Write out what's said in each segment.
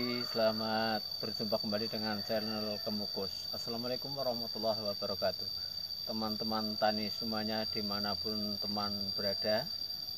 Pagi, selamat berjumpa kembali dengan channel Kemukus. Assalamualaikum warahmatullahi wabarakatuh. Teman-teman tani semuanya di mana pun teman berada,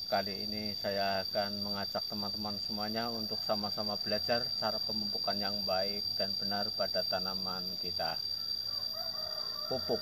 kali ini saya akan mengajak teman-teman semuanya untuk sama-sama belajar cara pemupukan yang baik dan benar pada tanaman kita. Pupuk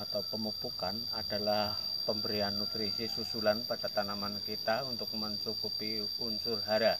atau pemupukan adalah pemberian nutrisi susulan pada tanaman kita untuk mencukupi unsur hara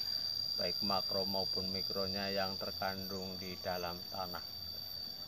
baik makro maupun mikronya yang terkandung di dalam tanah.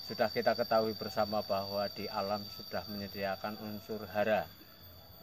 Sudah kita ketahui bersama bahwa di alam sudah menyediakan unsur hara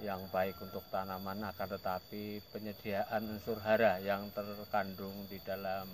yang baik untuk tanaman akan tetapi penyediaan unsur hara yang terkandung di dalam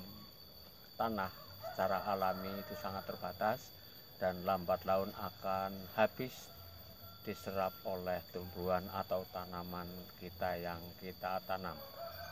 tanah secara alami itu sangat terbatas dan lambat laun akan habis diserap oleh tumbuhan atau tanaman kita yang kita tanam.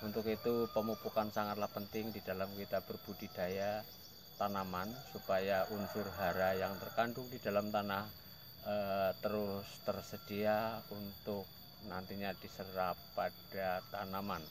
Untuk itu pemupukan sangatlah penting di dalam kita berbudidaya tanaman supaya unsur hara yang terkandung di dalam tanah eh, terus tersedia untuk nantinya diserap pada tanaman.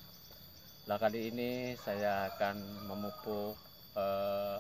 Nah kali ini saya akan memupuk eh,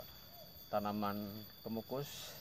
tanaman kemukus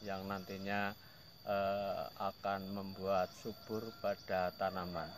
yang nantinya eh, akan membuat subur pada tanaman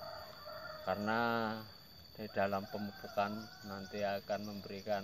karena di dalam pemupukan nanti akan memberikan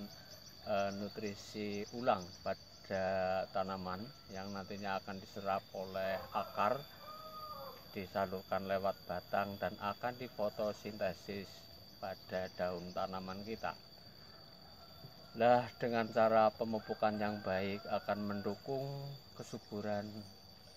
eh, nutrisi ulang pada tanaman yang nantinya akan diserap oleh akar disalurkan lewat batang dan akan difotosintesis pada daun tanaman kita. Nah, dengan cara pemupukan yang baik akan mendukung kesuburan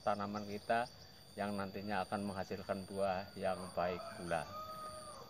tanaman kita yang nantinya akan menghasilkan buah yang baik pula.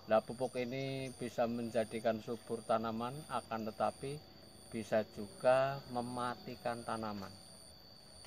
Nah, pupuk ini bisa menjadikan subur tanaman, akan tetapi bisa juga mematikan tanaman.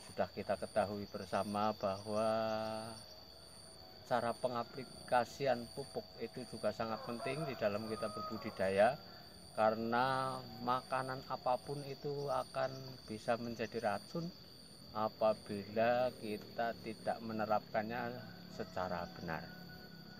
Sudah kita ketahui bersama bahwa cara pengaplikasian pupuk itu juga sangat penting di dalam kita berbudidaya karena makanan apa pun itu akan bisa menjadi racun apabila kita tidak menerapkannya secara benar.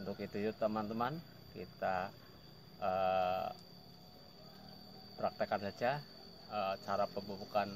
Untuk itu yuk teman-teman kita uh, praktekkan saja uh, cara pemupukan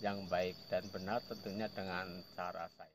yang baik dan benar tentunya dengan cara saya.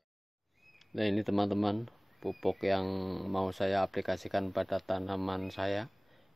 Nah ini teman-teman pupuk yang mau saya aplikasikan pada tanaman saya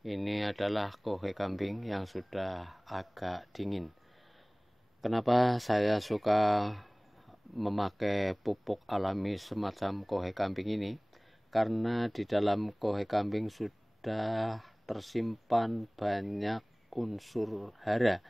ini adalah kohe kambing yang sudah agak dingin. Kenapa saya suka memakai pupuk alami semacam kohe kambing ini karena di dalam kohe kambing sudah tersimpan banyak unsur hara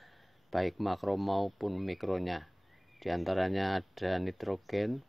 baik makro maupun mikronya di antaranya ada nitrogen,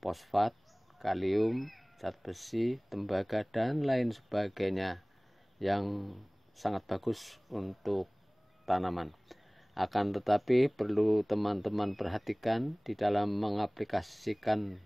fosfat, kalium, zat besi, tembaga dan lain sebagainya yang sangat bagus untuk tanaman. Akan tetapi perlu teman-teman perhatikan di dalam mengaplikasikan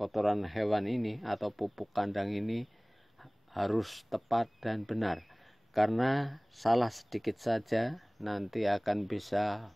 kotoran hewan ini atau pupuk kandang ini harus tepat dan benar. Karena salah sedikit saja nanti akan bisa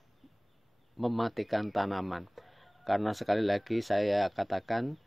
mematikan tanaman. Karena sekali lagi saya katakan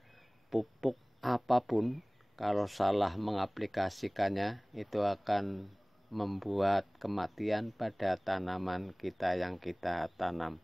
pupuk apa pun kalau salah mengaplikasikannya itu akan membuat kematian pada tanaman kita yang kita tanam.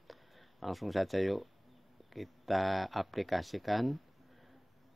Langsung saja yuk kita aplikasikan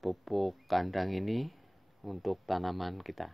pupuk kandang ini untuk tanaman kita.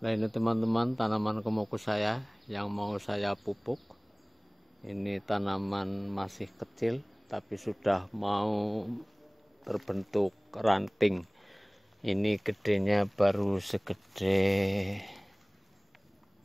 Nah ini teman-teman tanaman kemukus saya yang mau saya pupuk. Ini tanaman masih kecil tapi sudah mau terbentuk ranting ini gedenya baru segede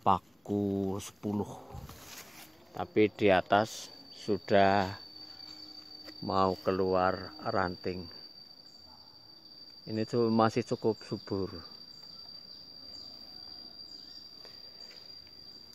paku 10 tapi di atas sudah mau keluar ranting ini tuh masih cukup subur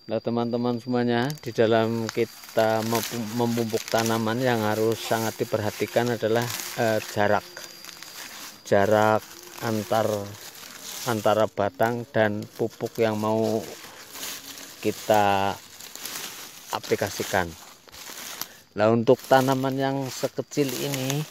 Nah teman-teman semuanya di dalam kita memupuk tanaman yang harus sangat diperhatikan adalah eh, jarak jarak antar antara batang dan pupuk yang mau kita aplikasikan. Nah untuk tanaman yang sekecil ini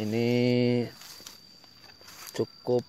ini cukup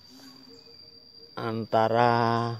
antara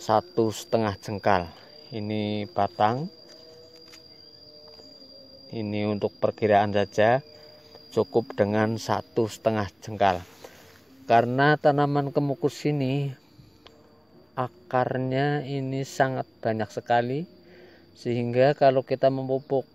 satu setengah jengkal. Ini batang. Ini untuk perkiraan saja cukup dengan satu setengah jengkal. Karena tanaman kemukus ini akarnya ini sangat banyak sekali sehingga kalau kita memupuk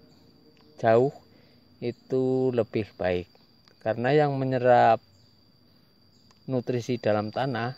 jauh itu lebih baik. Karena yang menyerap nutrisi dalam tanah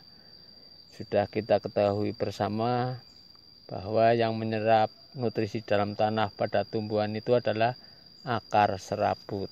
sudah kita ketahui bersama bahwa yang menyerap nutrisi dalam tanah pada tumbuhan itu adalah akar serabut.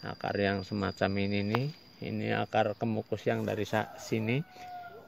Akar yang semacam ini nih ini akar kemukus yang dari sini.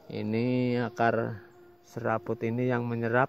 Ini akar serabut ini yang menyerap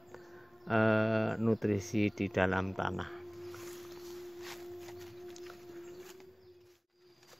e, nutrisi di dalam tanah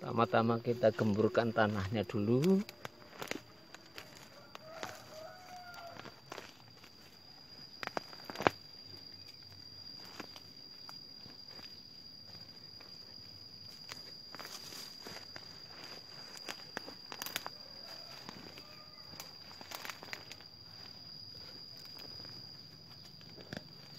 pertama-tama kita gemburkan tanahnya dulu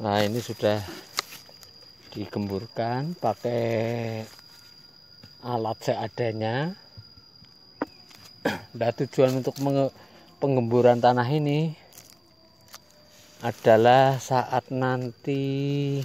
nah ini sudah digemburkan pakai alat seadanya. Nah tujuan untuk penggemburan tanah ini adalah saat nanti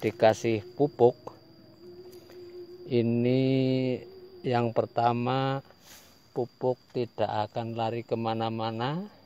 dikasih pupuk. Ini yang pertama pupuk tidak akan lari ke mana-mana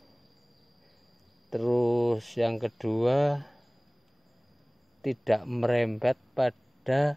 terus yang kedua tidak merembet pada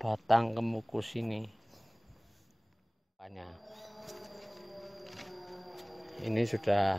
batang kemukus ini. Ini sudah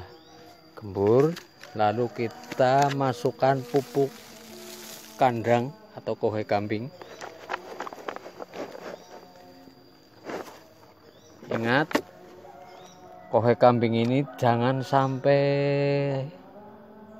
gembur lalu kita masukkan pupuk kandang atau kohe kambing. Ingat kohe kambing ini jangan sampai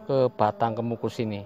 ke batang kemukus ini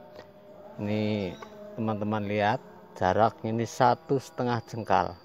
ini teman-teman lihat jarak ini satu setengah jengkal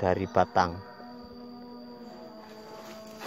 dari batang.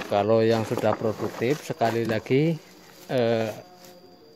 Kalau yang sudah produktif sekali lagi eh,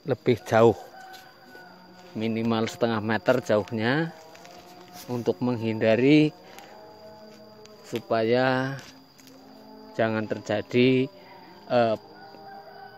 lebih jauh. Minimal setengah meter jauhnya untuk menghindari supaya jangan terjadi eh,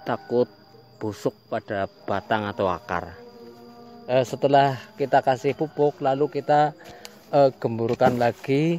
takut busuk pada batang atau akar. E, setelah kita kasih pupuk lalu kita e, gemburkan lagi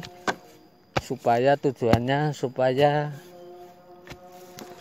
supaya tujuannya supaya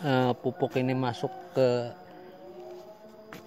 e, pupuk ini masuk ke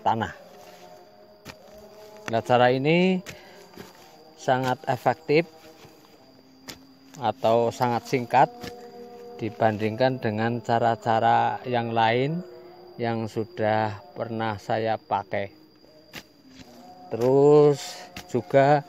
tanah. Nah cara ini sangat efektif atau sangat singkat dibandingkan dengan cara-cara yang lain yang sudah pernah saya pakai. Terus juga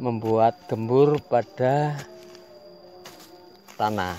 membuat gembur pada tanah.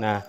Nah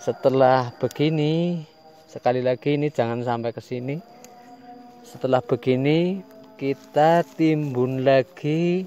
setelah begini sekali lagi ini jangan sampai ke sini. Setelah begini kita timbun lagi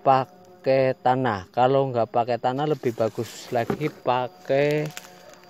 pakai tanah. Kalau nggak pakai tanah lebih bagus lagi pakai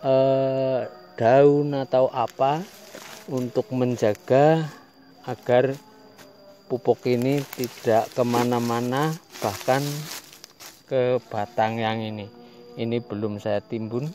eh, daun atau apa untuk menjaga agar pupuk ini tidak ke mana-mana bahkan ke batang yang ini. Ini belum saya timbun.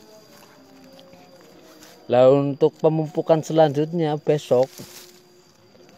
Lah untuk pemupukan selanjutnya besok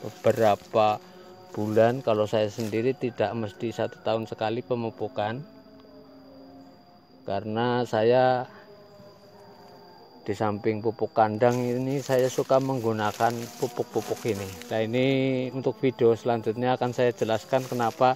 beberapa bulan kalau saya sendiri tidak mesti satu tahun sekali pemupukan karena saya di samping pupuk kandang ini saya suka menggunakan pupuk-pupuk ini. Nah ini untuk video selanjutnya akan saya jelaskan kenapa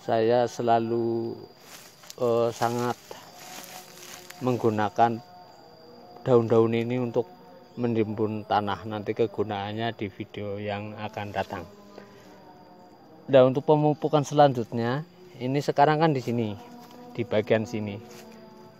saya selalu uh, sangat menggunakan daun-daun ini untuk menimbun tanah. Nanti kegunaannya di video yang akan datang. Nah untuk pemupukan selanjutnya ini sekarang kan di sini di bagian sini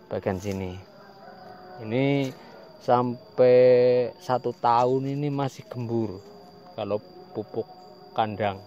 bagian sini. Ini sampai satu tahun ini masih gembur kalau pupuk kandang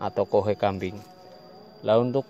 atau kohe kambing. Lah untuk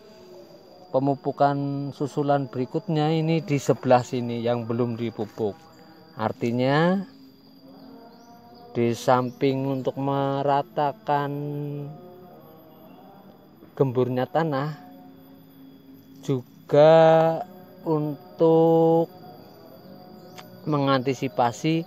pemupukan susulan berikutnya ini di sebelah sini yang belum dipupuk. Artinya di samping untuk meratakan gemburnya tanah juga untuk mengantisipasi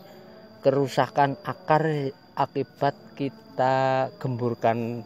kerusakan akar akibat kita gemburkan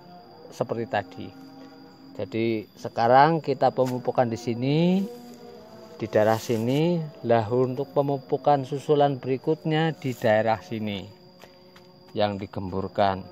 seperti tadi. Jadi sekarang kita pemupukan di sini di daerah sini lah untuk pemupukan susulan berikutnya di daerah sini yang digemburkan.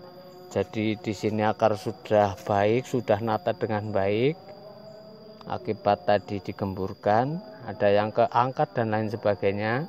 Jadi di sini akar sudah baik, sudah nata dengan baik. Akibat tadi digemburkan, ada yang keangkat dan lain sebagainya.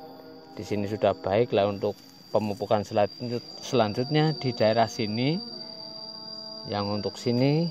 Di sini sudah baik lah untuk pemupukan selanjutnya di daerah sini. Yang untuk sini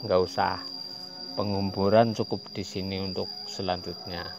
nggak usah. Pengumpuran cukup di sini untuk selanjutnya.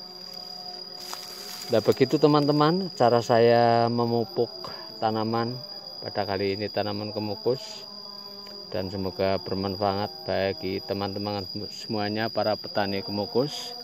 Nah begitu teman-teman cara saya memupuk tanaman pada kali ini tanaman kemukus. Dan semoga bermanfaat bagi teman-teman semuanya para petani kemukus.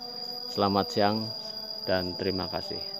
Selamat siang dan terima kasih